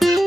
Iya.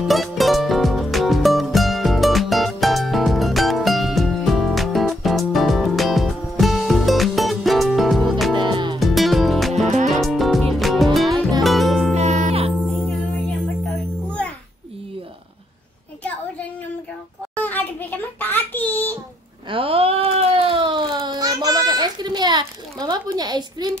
Oh, mau makan es krim ya? Mama punya es krim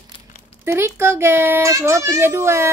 Triko guys. Mama punya dua.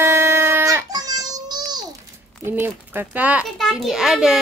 Ini. Ini kakak, ini ada.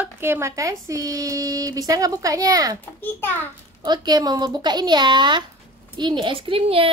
Oke, makasih. Bisa nggak bukanya? Kita. Oke, mama bukain ya. Ini es krimnya.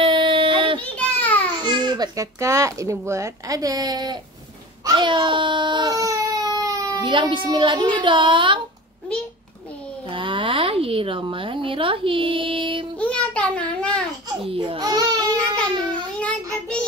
Ini buat kakak, ini buat adek. Ayo. Bilang bismillah dulu dong. Bi. bi. Bismillahirrahmanirrahim. Ini ada nanas. Iya. Ini ada nanas tapi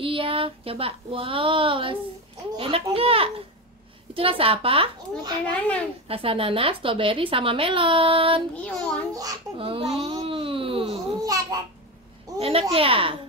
Iya, coba. Wow, enak nggak? Itu rasa apa? ada nanas. Rasa nanas, strawberry, sama melon. Hmm. Enak ya?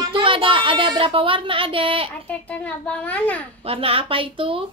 Itu ada ada berapa warna, Adek? Ada kenapa mana? Warna apa itu?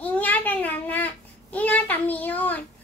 Ini ada nanas. Ini ada melon.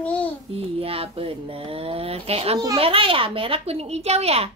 Ini? Iya, bener. Kayak lampu merah ya? Merah, kuning, hijau ya?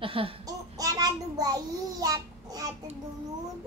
Ini ada bayi, ada dulu,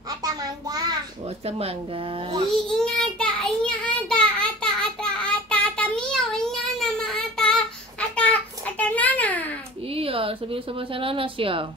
ada mangga. Oh, semangga. Ini ada, ini ada, ada, ada, ada, ada mio, ini nama ada, ada, ada nanas. Iya, sambil sama nanas ya.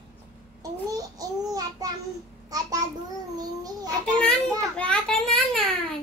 Ini, ini ada, ada dulu ini. Ada nanas, tapi ada nanas.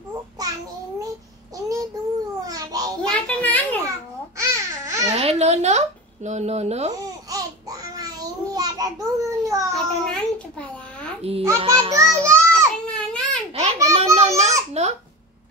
Bukan ini, ini dulu ada. Ini ada nanas. Ah. Eh, no, no. No, no, no. Eh, sama ini ada dulu nanas coba ya. Iya. Ada dulu. Ada nanas. Eh, no, no, no, no.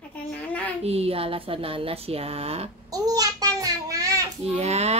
Ada nanas. Iya, rasa nanas ya. Ini ada nanas. Iya.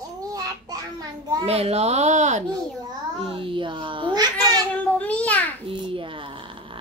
Ini ada mangga. Melon. Iya. Iya. Ini ada lembu mia. Iya.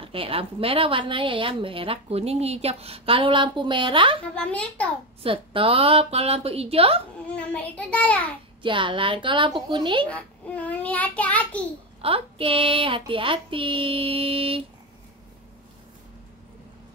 Kayak lampu merah warnanya ya, merah, kuning, hijau. Kalau lampu merah, Apa itu? stop. Kalau lampu hijau, Nama itu daya. jalan. Kalau lampu kuning, Ini hati-hati. oke, hati-hati.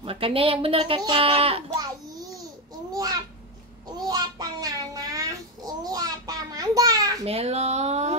Makannya yang benar, kakak. bayi. Ini ada, ini ada nanas. Ini ada mangga. Melon.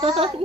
Melon.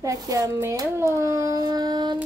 Raja melon.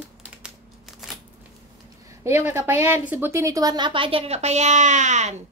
Ayo kakak Payan, disebutin itu warna apa aja kakak Payan?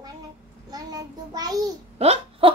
Mana mana tuh bayi? Hah?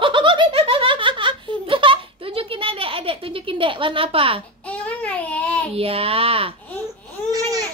tunjukin adek, adek, tunjukin dek warna apa? Ini mana ya? Iya, Ini, ini mana ya?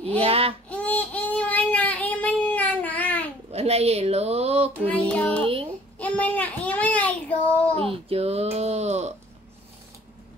iya. Ini ini mana? Ini nanas? Warna yellow, kuning, Ini mana? Ini mana itu? hijau.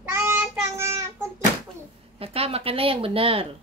Tangan tangan aku tipu. Kakak makannya yang benar.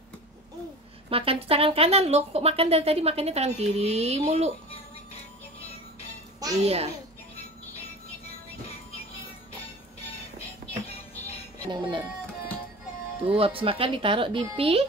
Makan tangan kanan loh, kok makan dari tadi makannya tangan kiri mulu? Iya. Yang benar. Tuh, habis makan ditaruh di pi,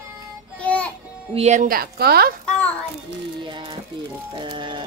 biar nggak kok. on. Iya, pinter.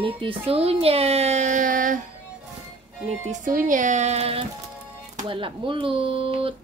Ini tisunya. Ini tisunya. Buat lap mulut.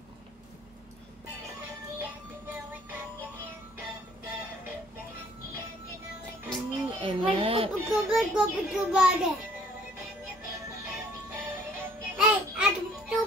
Hmm, enak. Ya,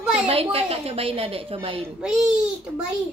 Cobain kakak, cobain adek, cobain. Beli, cobain.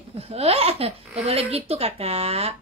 Gak boleh gitu kakak.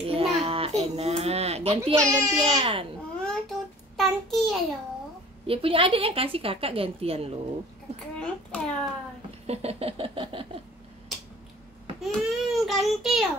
Enak. enak. Gantian, gantian. Tuh tanti ya lo. Ya punya adik yang kasih kakak gantian. Keren ya. Hmm, ganti ya.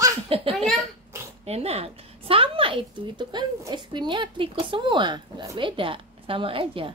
Ah, mana? Enak. Sama itu, itu kan es krimnya triko semua, nggak beda, sama aja.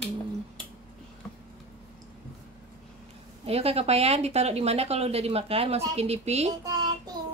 Hmm. Ayo kakak Payan ditaruh di mana kalau udah dimakan masukin di pi?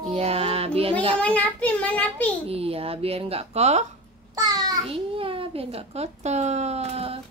Iya biar Mana nggak mana api, mana api? iya biar nggak Pa. iya biar nggak kotor.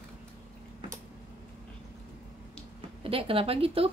Adek kenapa gitu?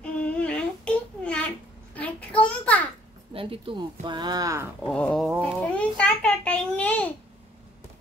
Hmm, Nanti, nanti, nanti kompak. Nanti tumpah. Oh. Ini satu ini.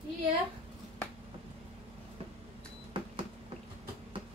Iya.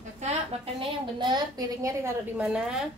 Kakak, makannya yang benar. Piringnya ditaruh di mana?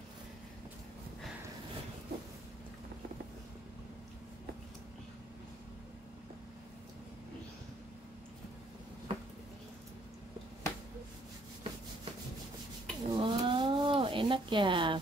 Wow, enak ya.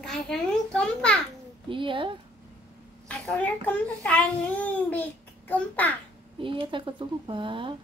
Katanya kompak. Iya, kompak, katanya big kompak. iya takut tumpah.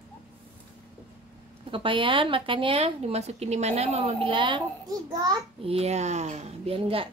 Kepayan makannya dimasukin di mana mama bilang? Tiga, Iya, biar nggak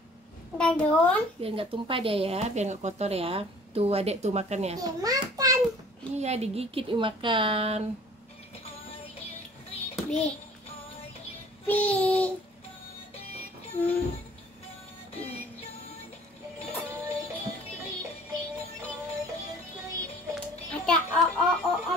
dadon, biar nggak tumpah dia ya, biar nggak kotor ya. Tuh adek tuh makannya. dimakan. Iya, digigit dimakan. Bi. Bi. O o o.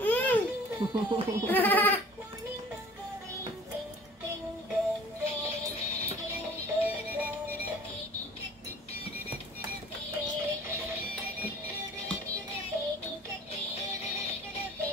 Hmm.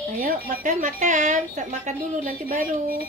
Ayo makan makan, makan dulu nanti baru.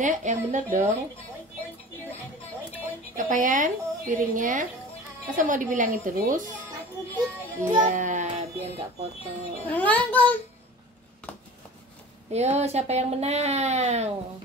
Ada yang bener dong. Kepayan piringnya. Masa mau dibilangin terus? Iya, biar nggak kotor. Ayo, siapa yang menang?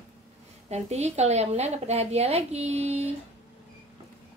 Nanti kalau yang menang dapat hadiah lagi.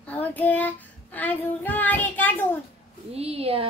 Oke. Aduh, ada kadun. Iya.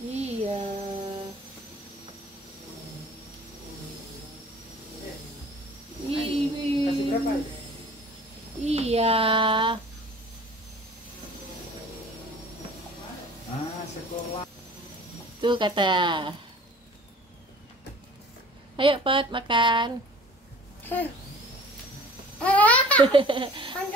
Iya. Kasih berapa? Iya. Ah, sekolah. Tuh kata. Ayo Pat makan.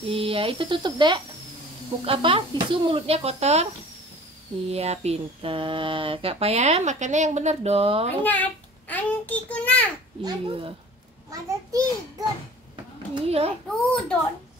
Iya, itu tutup, Dek. Buk apa? Tisu mulutnya kotor. Iya, pinter. Kak Paya, makannya yang bener dong. Anak, anti kuna. Iya. Ada tiga. Iya. Dudon.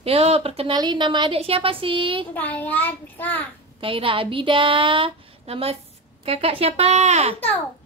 Yo, perkenalin nama adik siapa sih? Gaya bisa. Kaira Abida. Nama kakak siapa? Anto.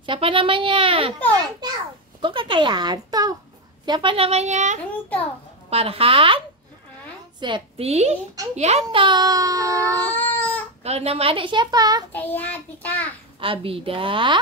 Siapa namanya? Anto. Anto. Kok kakak Yanto? Siapa namanya? Anto. Farhan? Septi? Yanto. Kalau nama adik siapa? Gaya bisa. Abida,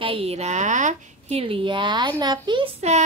Kaira, Hilia, Nafisa.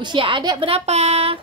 Usia adik berapa?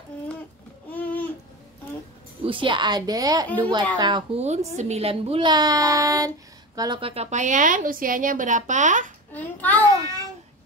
Usia adik 2 tahun 9 bulan. Kalau kakak Payan usianya berapa? Engkau.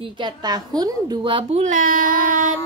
3 tahun 2 bulan.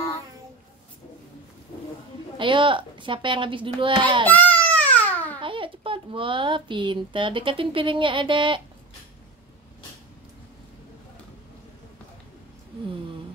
Ayo, siapa yang habis duluan? Ayo cepat. Wah, pintar. Deketin piringnya, Adek. Hmm.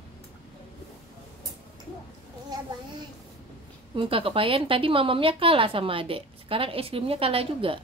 Iya banget. Hmm, Kakak Payan tadi mamamnya kalah sama Adek. Sekarang es krimnya kalah juga.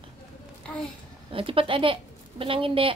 Ah. Nah, cepat Adek, benangin Dek.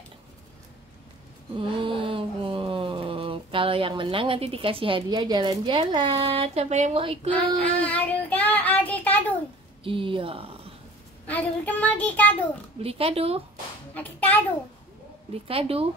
Hmm, hmm. kalau yang menang nanti dikasih hadiah jalan-jalan. Siapa yang mau ikut? Ada ada kadun. Iya. Ada cuma di kadun. Beli kado, Ada kadun. beli kado.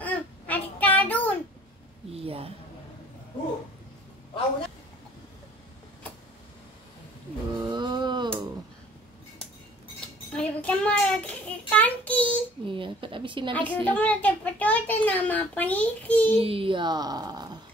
Hmm, ada kadun. Iya. Habisin Aduh, habisin. kamu ada betul nama polisi. Iya.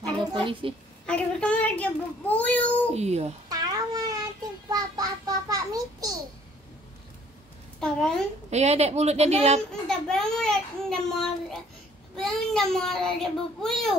Ada polisi. Aduh, kamu ada berbulu. Iya. Tahu nanti papa papa miti. Tahu? Ayo adek mulutnya dilap. Udah belum udah mau belum udah mau ada berbulu.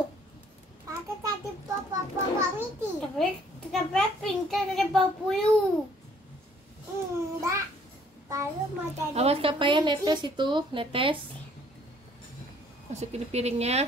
Ada tadi papa papa miti. Tapi tapi pintar ada berbulu. Enggak. Awas kapaya netes itu, netes. Masukin di piringnya.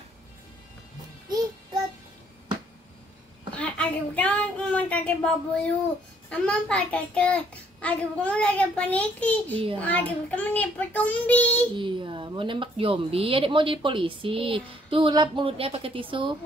Aduh, kamu mau tadi berbulu. Mama pada tuh. Aduh, kamu ada paniki. Iya. Aduh, kamu nih petumbi. Iya, mau nembak zombie, adek mau jadi polisi. Tuh lap mulutnya pakai tisu.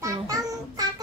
Mau jadi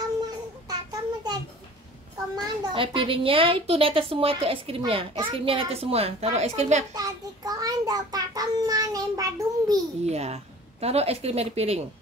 komando. Eh piringnya itu netes semua itu es krimnya. Es krimnya netes semua. Taruh es krimnya. Tadi komando, kakak mau nembak dumbi. Iya. Taruh es krimnya di piring.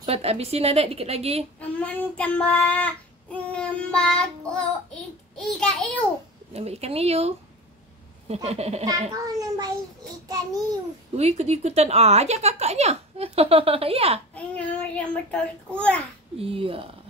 Cepat habisin adek dikit lagi. Teman tambah nembak oh, i- ikan hiu. Nembak ikan hiu. Kakak nembak ikan hiu. Wih, ikut-ikutan aja kakaknya. Iya. Ini yang betul kuah. Iya.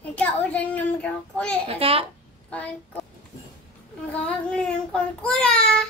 Kakak udah nembak kulit. Kakak, Kakak nembak kulit.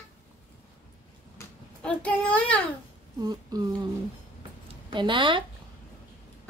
Itu nona. Mm-mm. enak?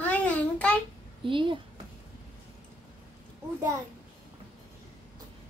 Anan kan Iya. udah.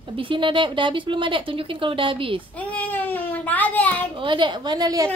Habisin adek. Udah habis belum adek? Tunjukin kalau udah habis. Ini nama tabet. Oh adek, mana lihat?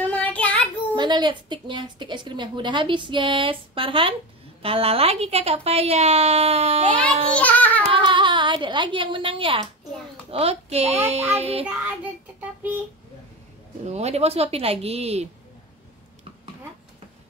Mana lihat stiknya, stik es krimnya udah habis guys. Farhan, kalah lagi kakak Payah. Lagi ya. Ah, ada lagi yang menang ya. Ya. Oke. Ada ada tetapi Lu adik mau suapin lagi.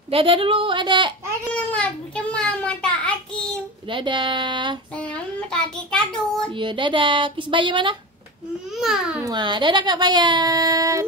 Dadah dulu adek. tadi nama bikin mama tak akim. Dadah. Nama tadi kadut. Iya dadah. Kis bayi mana? Mama. Wah, dadah kak Bayan.